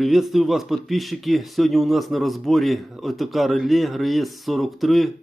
Приветствую вас, подписчики. Сегодня у нас на разборе такая реле РС-43.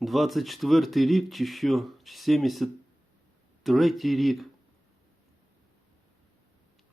24 рік чи що? Чи 73 рік.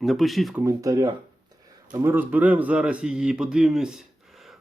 Напишіть в коментарях. А ми розберемо зараз її і подивимось,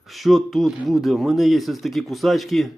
що тут буде. У мене є ось такі кусачки,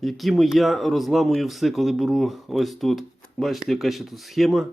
якими я розламую все, коли беру ось тут. Бачите, яка ще тут схема.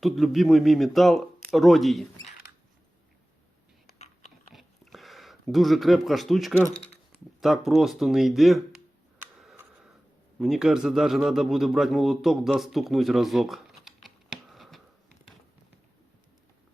Тут любимий мій метал родій. Дуже крепка штучка. Так просто не йде. Мені кажется, даже надо буде брати молоток, да стукнуть разок.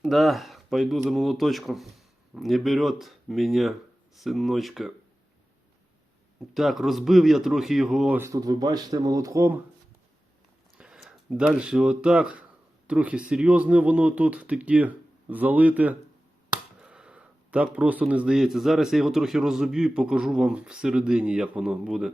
Да, пойду за молоточком. Не берет меня синочка. Так, розбив я трохи його, ось тут ви бачите молотком. Далі отак. Трохи серйозне воно тут таке залите. Так просто не здається. Зараз я його трохи розоб'ю і покажу вам всередині, як воно буде.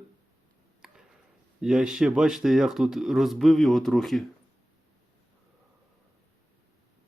Я ще бачите, як тут розбив його трохи.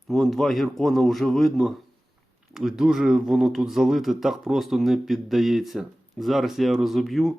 Вон два гіркона вже видно. І дуже воно тут залите, так просто не піддається. Зараз я розоб'ю,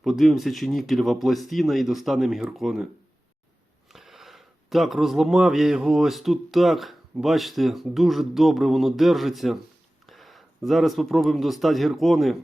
подивимося, чи нікельова пластина і достанемо гіркони. Так, розламав я його ось тут так. Бачите, дуже добре воно держиться. Зараз спробуємо достати гіркони.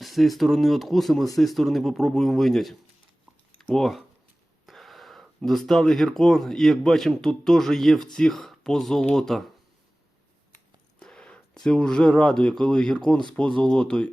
З цієї сторони откусимо, з цієї сторони попробуємо виняти. О! Достали гіркон, і як бачимо, тут теж є в цих позолота. Це вже радує, коли гіркон з позолотою.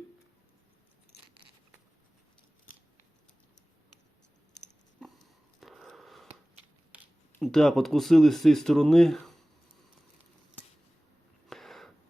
Так, откусили з цієї сторони.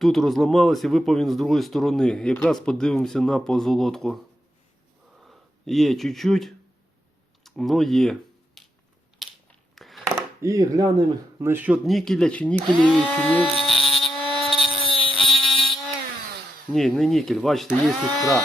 Тут розламалося, випав він з другої сторони. Якраз подивимося на позолотку. Є чуть-чуть, но є. І глянемо насчет нікеля, чи нікеля, чи ні. Ні, не нікель, бачите, є іскра.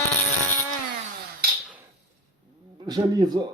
Желізо.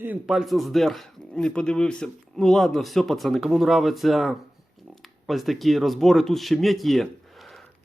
Він пальця здер, не подивився. Ну ладно, все, пацани, кому нравиться ось такі розбори. Тут ще медь є.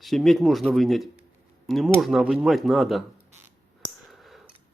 Ще медь можна виняти. Не можна, а виймати треба.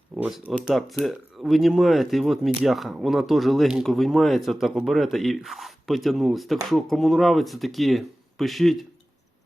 Ось отак. Це винімаєте і от мідяха. Вона теж легенько виймається, так оберете і потягнулась. Так що, кому нравиться такі, пишіть.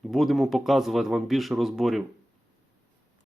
Будемо показувати вам більше розборів.